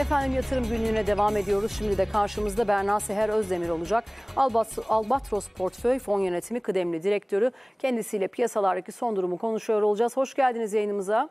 Efendim yatırım günlüğüne devam ediyoruz. Şimdi de karşımızda Berna Seher Özdemir olacak. Albat- Albatros Portföy Fon Yönetimi Kıdemli Direktörü. Kendisiyle piyasalardaki son durumu konuşuyor olacağız. Hoş geldiniz yayınımıza.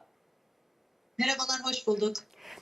Merhabalar, hoş bulduk.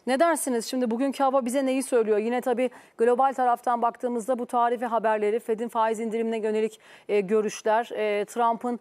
Ne dersiniz şimdi bugünkü hava bize neyi söylüyor? Yine tabii global taraftan baktığımızda bu tarife haberleri, Fed'in faiz indirimine yönelik e, görüşler, e, Trump'ın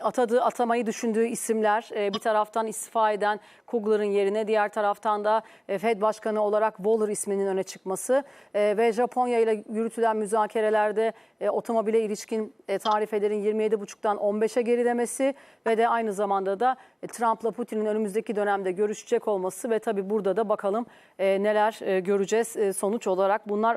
atadığı, atamayı düşündüğü isimler, e, bir taraftan istifa eden Kugler'ın yerine diğer taraftan da e, Fed Başkanı olarak Waller isminin öne çıkması e, ve Japonya ile yürütülen müzakerelerde otomobile ilişkin tarifelerin 27,5'tan 15'e gerilemesi ve de aynı zamanda da Trump'la Putin'in önümüzdeki dönemde görüşecek olması ve tabii burada da bakalım neler göreceğiz sonuç olarak bunlar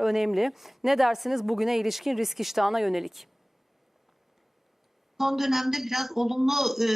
önemli. Ne dersiniz bugüne ilişkin risk iştahına yönelik? Son dönemde biraz olumlu e,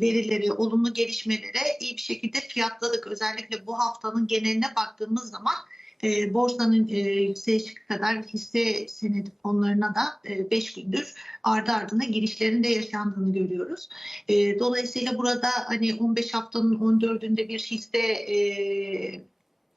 verileri, olumlu gelişmelere iyi bir şekilde fiyatladık. Özellikle bu haftanın geneline baktığımız zaman e, borsanın e, yükselişi kadar hisse senedi fonlarına da 5 gündür ardı ardına girişlerinde yaşandığını görüyoruz. E, dolayısıyla burada hani 15 haftanın 14'ünde bir hisse e,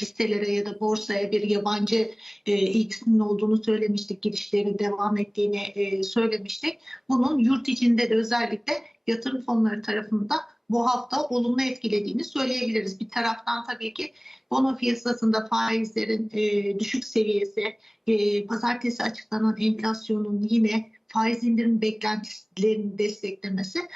hisselere ya da borsaya bir yabancı e, ilgisinin olduğunu söylemiştik. Girişleri devam ettiğini e, söylemiştik. Bunun yurt içinde de özellikle yatırım fonları tarafında bu hafta olumlu etkilediğini söyleyebiliriz. Bir taraftan tabii ki bono piyasasında faizlerin e, düşük seviyesi, e, pazartesi açıklanan enflasyonun yine faiz indirim beklentilerinin desteklemesi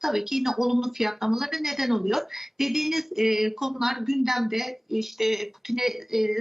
tabii ki yine olumlu fiyatlamalara neden oluyor. Dediğiniz e, konular gündemde işte Putin'e e,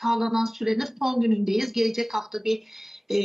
sağlanan sürenin son günündeyiz. Gelecek hafta bir e,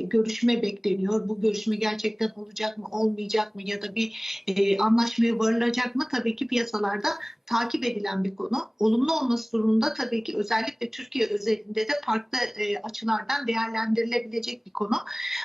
görüşme bekleniyor. Bu görüşme gerçekten olacak mı, olmayacak mı ya da bir e, anlaşmaya varılacak mı? Tabii ki piyasalarda takip edilen bir konu. Olumlu olması durumunda tabii ki özellikle Türkiye özelinde de farklı e, açılardan değerlendirilebilecek bir konu.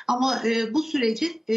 Ama e, bu sürecin e,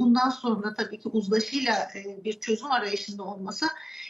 bundan sonra tabii ki uzlaşıyla e, bir çözüm arayışında olması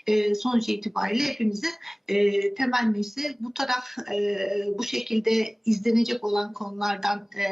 e, sonuç itibariyle hepimizin e, temennisi. Bu taraf e, bu şekilde izlenecek olan konulardan e,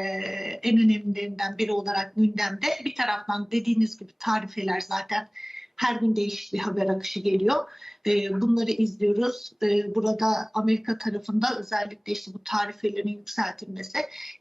en önemlilerinden biri olarak gündemde. Bir taraftan dediğiniz gibi tarifeler zaten her gün değişik bir haber akışı geliyor. E, bunları izliyoruz. E, burada Amerika tarafında özellikle işte bu tarifelerin yükseltilmesi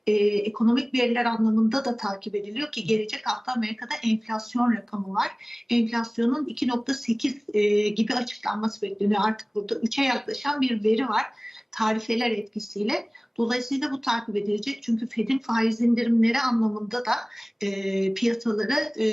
e, ekonomik veriler anlamında da takip ediliyor ki gelecek hafta Amerika'da enflasyon rakamı var. Enflasyonun 2.8 e, gibi açıklanması bekleniyor. Artık burada 3'e yaklaşan bir veri var tarifeler etkisiyle. Dolayısıyla bu takip edilecek. Çünkü Fed'in faiz indirimleri anlamında da e, piyasaları e,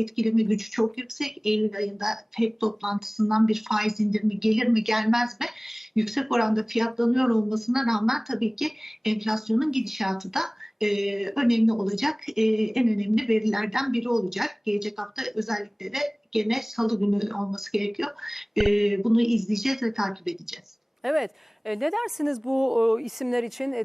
etkileme gücü çok yüksek. Eylül ayında Fed toplantısından bir faiz indirimi gelir mi gelmez mi? Yüksek oranda fiyatlanıyor olmasına rağmen tabii ki enflasyonun gidişatı da e, önemli olacak. E, en önemli verilerden biri olacak. Gelecek hafta özellikle de gene salı günü olması gerekiyor. E, bunu izleyeceğiz ve takip edeceğiz. Evet. E, ne dersiniz bu e, isimler için E,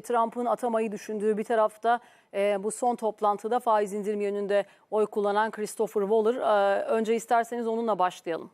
Trump'ın atamayı düşündüğü bir tarafta e, bu son toplantıda faiz indirimi yönünde oy kullanan Christopher Waller. E, önce isterseniz onunla başlayalım.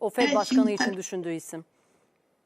O Fed Evet, Başkanı şimdi- için düşündüğü isim.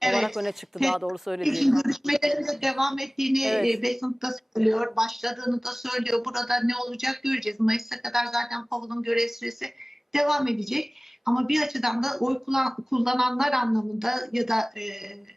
Evet. Olarak öne çıktı Fed- daha doğru öyle diyelim. Görüşmelerin de devam ettiğini Evet. evet. Basent'ta söylüyor, başladığını da söylüyor. Burada ne olacak göreceğiz. Mayıs'a kadar zaten Powell'ın görev süresi devam edecek. Ama bir açıdan da oy kullan, kullananlar anlamında ya da e,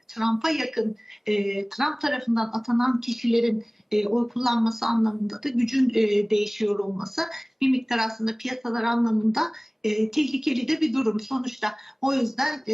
Trump'a yakın e, Trump tarafından atanan kişilerin e, oy kullanması anlamında da gücün e, değişiyor olması bir miktar aslında piyasalar anlamında e, tehlikeli de bir durum. Sonuçta o yüzden e,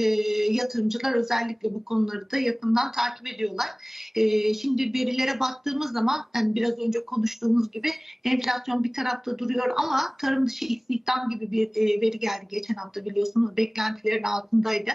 yatırımcılar özellikle bu konuları da yakından takip ediyorlar. E, şimdi verilere baktığımız zaman yani biraz önce konuştuğumuz gibi enflasyon bir tarafta duruyor ama tarım dışı istihdam gibi bir e, veri geldi geçen hafta biliyorsunuz beklentilerin altındaydı.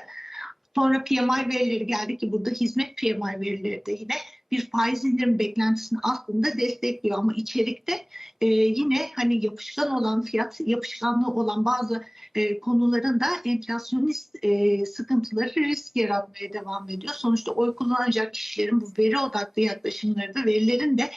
Sonra PMI verileri geldi ki burada hizmet PMI verileri de yine bir faiz indirim beklentisini aslında destekliyor ama içerikte e, yine hani yapışkan olan fiyat yapışkanlığı olan bazı e, konuların da enflasyonist e, sıkıntıları risk yaratmaya devam ediyor. Sonuçta oy kullanacak kişilerin bu veri odaklı yaklaşımları da verilerin de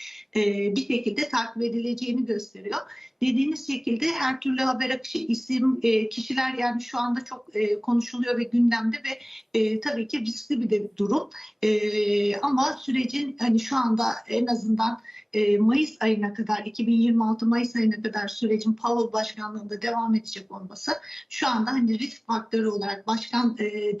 e, bir şekilde takip edileceğini gösteriyor. Dediğiniz şekilde her türlü haber akışı, isim, e, kişiler yani şu anda çok e, konuşuluyor ve gündemde ve e, tabii ki riskli bir de durum. E, ama sürecin hani şu anda en azından e, Mayıs ayına kadar 2026 Mayıs ayına kadar sürecin Powell başkanlığında devam edecek olması şu anda hani risk faktörü olarak başkan e,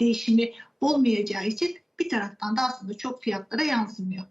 değişimi olmayacağı için bir taraftan da aslında çok fiyatlara yansımıyor.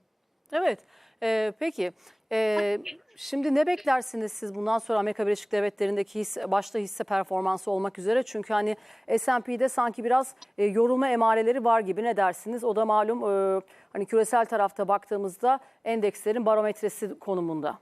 Evet. Ee, peki. Ee, şimdi ne beklersiniz siz bundan sonra Amerika Birleşik Devletleri'ndeki hisse, başta hisse performansı olmak üzere? Çünkü hani S&P'de sanki biraz e, yorulma emareleri var gibi ne dersiniz? O da malum e, hani küresel tarafta baktığımızda endekslerin barometresi konumunda.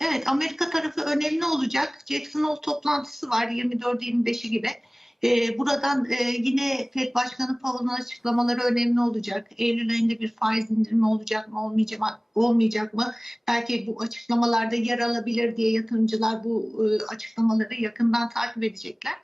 Evet, Amerika tarafı önemli olacak. Jackson Hole toplantısı var 24-25'i gibi. Ee, buradan e, yine FED Başkanı Powell'ın açıklamaları önemli olacak. Eylül ayında bir faiz indirimi olacak mı, olmayacak mı? Olmayacak mı? Belki bu açıklamalarda yer alabilir diye yatırımcılar bu e, açıklamaları yakından takip edecekler.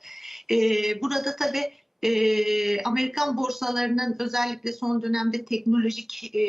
E, burada tabii e, Amerikan borsalarının özellikle son dönemde teknolojik e,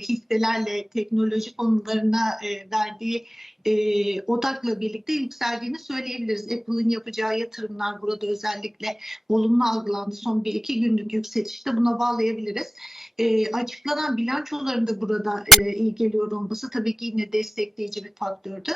hisselerle, teknoloji konularına e, verdiği e, odakla birlikte yükseldiğini söyleyebiliriz. Apple'ın yapacağı yatırımlar burada özellikle olumlu algılandı. Son 1-2 günlük yükselişte buna bağlayabiliriz. E, açıklanan bilançoların da burada e, iyi geliyor olması tabii ki yine destekleyici bir faktördü.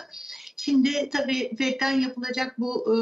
Şimdi tabii FED'den yapılacak bu e,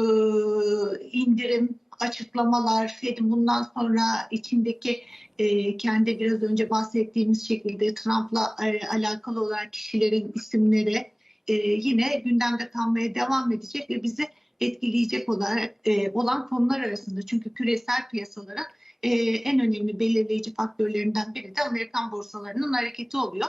indirim, açıklamalar, Fed'in bundan sonra içindeki e, kendi biraz önce bahsettiğimiz şekilde Trump'la e, alakalı olarak kişilerin isimleri e, yine gündemde kalmaya devam edecek ve bizi etkileyecek olarak e, olan konular arasında. Çünkü küresel piyasalara e, en önemli belirleyici faktörlerinden biri de Amerikan borsalarının hareketi oluyor.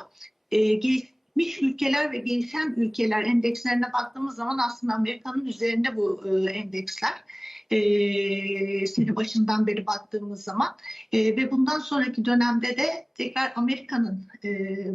E, gelişmiş ülkeler ve gelişen ülkeler endekslerine baktığımız zaman aslında Amerika'nın üzerinde bu e, endeksler. E, sene başından beri baktığımız zaman e, ve bundan sonraki dönemde de tekrar Amerika'nın e,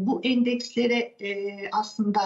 bu endekslere e, aslında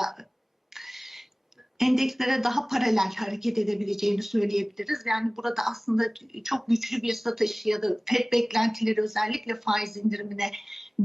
endekslere daha paralel hareket edebileceğini söyleyebiliriz. Yani burada aslında çok güçlü bir satış ya da FED beklentileri özellikle faiz indirimine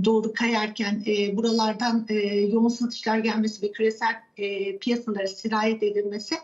doğru kayarken e, buralardan e, yoğun satışlar gelmesi ve küresel e, piyasalara sirayet edilmesi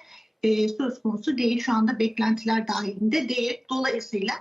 e, söz konusu değil. Şu anda beklentiler dahilinde değil. Dolayısıyla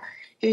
e,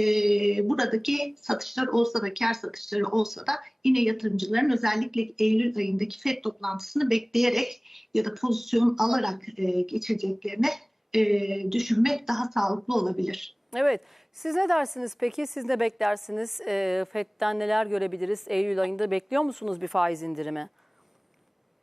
buradaki satışlar olsa da kar satışları olsa da yine yatırımcıların özellikle Eylül ayındaki FED toplantısını bekleyerek ya da pozisyon alarak e, geçireceklerini e, düşünmek daha sağlıklı olabilir. Evet. Siz ne dersiniz peki? Siz ne beklersiniz? E, FED'den neler görebiliriz? Eylül ayında bekliyor musunuz bir faiz indirimi?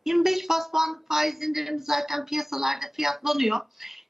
25 bas puanlık faiz indirimi zaten piyasalarda fiyatlanıyor.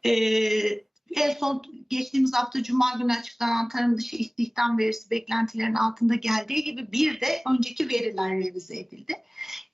Ee, en son geçtiğimiz hafta Cuma günü açıklanan tarım dışı istihdam verisi beklentilerin altında geldiği gibi bir de önceki veriler revize edildi.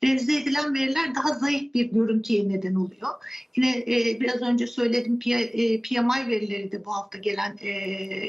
Revize edilen veriler daha zayıf bir görüntüye neden oluyor. Yine e, biraz önce söyledim PMI verileri de bu hafta gelen e,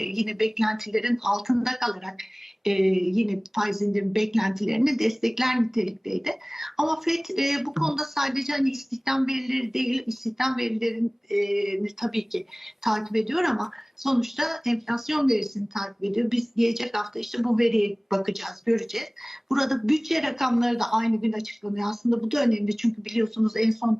yine beklentilerin altında kalarak e, yine faiz indirim beklentilerini destekler nitelikteydi. Ama FED e, bu konuda sadece hani istihdam verileri değil, istihdam verilerini e, tabii ki takip ediyor ama sonuçta enflasyon verisini takip ediyor. Biz gelecek hafta işte bu veriye bakacağız, göreceğiz. Burada bütçe rakamları da aynı gün açıklanıyor. Aslında bu da önemli çünkü biliyorsunuz en son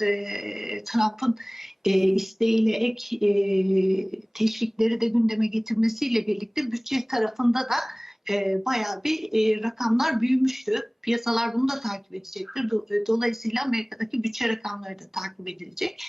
e, Trump'ın e, isteğiyle ek e, teşvikleri de gündeme getirmesiyle birlikte bütçe tarafında da e, bayağı bir e, rakamlar büyümüştü. Piyasalar bunu da takip edecektir. Do- Dolayısıyla Amerika'daki bütçe rakamları da takip edilecek.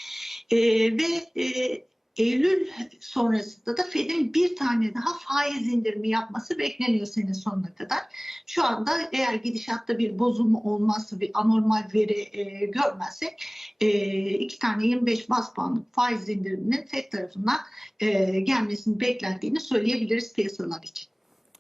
E, ve e, Eylül sonrasında da Fed'in bir tane daha faiz indirimi yapması bekleniyor sene sonuna kadar. Şu anda eğer gidişatta bir bozulma olmazsa, bir anormal veri e, görmezsek e, iki tane 25 bas puanlık faiz indiriminin Fed tarafından e, gelmesini beklendiğini söyleyebiliriz piyasalar için.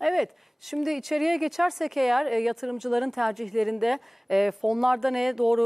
Evet. Şimdi içeriye geçersek eğer e, yatırımcıların tercihlerinde e, fonlarda neye doğru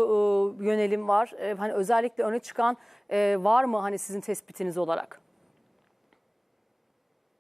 e, yönelim var? E, hani özellikle öne çıkan e, var mı hani sizin tespitiniz olarak?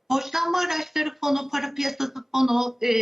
Borçlanma araçları fonu, para piyasası fonu e,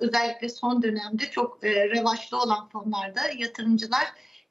özellikle son dönemde çok e, revaçta olan fonlarda yatırımcılar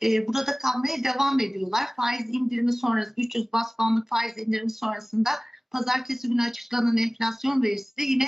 e, burada kalmaya devam ediyorlar. Faiz indirimi sonrası 300 bas puanlık faiz indirimi sonrasında pazartesi günü açıklanan enflasyon verisi de yine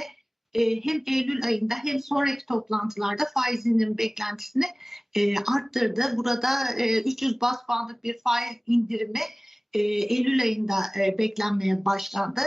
hem Eylül ayında hem sonraki toplantılarda faiz indirim beklentisini e, arttırdı. Burada e, 300 bas puanlık bir faiz indirimi e, Eylül ayında e, beklenmeye başlandı.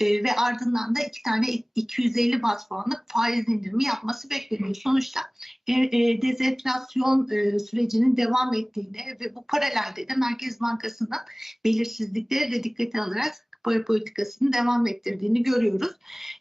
E, ve ardından da iki tane 250 bas puanlık faiz indirimi yapması bekleniyor. Sonuçta e, e, dezenflasyon e, sürecinin devam ettiğini ve bu paralelde de Merkez Bankası'nın belirsizlikleri de dikkate alarak para politikasını devam ettirdiğini görüyoruz.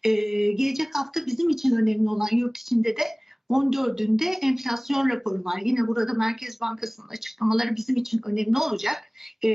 E, gelecek hafta bizim için önemli olan yurt içinde de 14'ünde enflasyon raporu var. Yine burada Merkez Bankası'nın açıklamaları bizim için önemli olacak. E,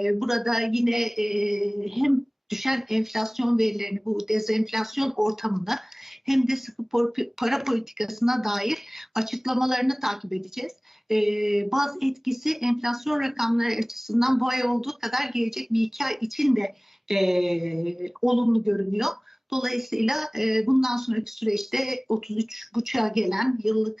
burada yine e, hem düşen enflasyon verilerini bu dezenflasyon ortamında hem de sıkı para politikasına dair açıklamalarını takip edeceğiz. Ee, baz etkisi enflasyon rakamları açısından bu ay olduğu kadar gelecek bir iki ay için de e, olumlu görünüyor. Dolayısıyla e, bundan sonraki süreçte 33.5'a gelen yıllık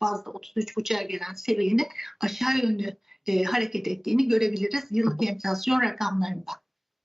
bazda 33.5'a gelen seviyenin aşağı yönlü e, hareket ettiğini görebiliriz yıllık enflasyon rakamlarında.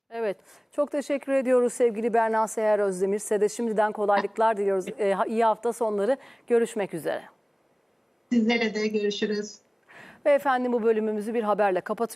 Evet. Çok teşekkür ediyoruz sevgili Berna Seher Özdemir. Size de şimdiden kolaylıklar diliyoruz. E, iyi hafta sonları. Görüşmek üzere. Sizlere de görüşürüz. Ve efendim bu bölümümüzü bir haberle kapatıyoruz.